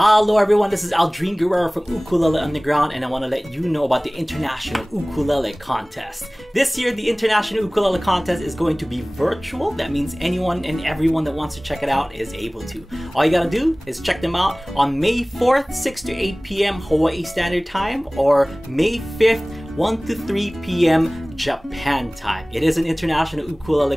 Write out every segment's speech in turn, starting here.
Hello everyone, this is Aldrine Guerrero from Ukulele Underground and I want to let you know about the International Ukulele Contest. This year, the International Ukulele Contest is going to be virtual. That means anyone and everyone that wants to check it out is able to. All you gotta do is check them out on May 4th, 6 to 8 p.m. Hawaii Standard Time or May 5th, 1 to 3 p.m. Japan time. It is an international ukulele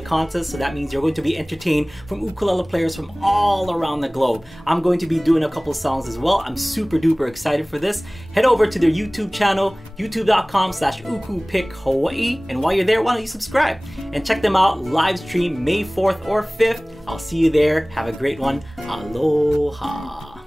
contest, so that means you're going to be entertained from ukulele players from all around the globe. I'm going to be doing a couple songs as well. I'm super duper excited for this. Head over to their YouTube channel, youtube.com slash ukupikhawaii, and while you're there, why don't you subscribe? And check them out live stream May 4th or 5th. I'll see you there. Have a great one. Aloha.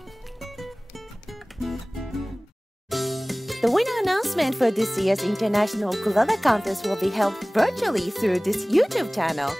The winner announcement for this year's International Ukulele Contest will be held virtually through this YouTube channel.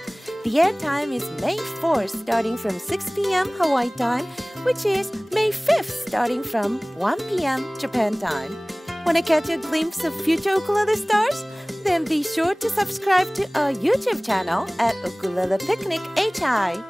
The air time is May 4th starting from 6 p.m. Hawaii time, which is May 5th starting from 1 p.m. Japan time. Want to catch a glimpse of future ukulele stars? Then be sure to subscribe to our YouTube channel at Ukulele Picnic HI.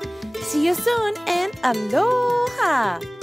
See you soon and aloha!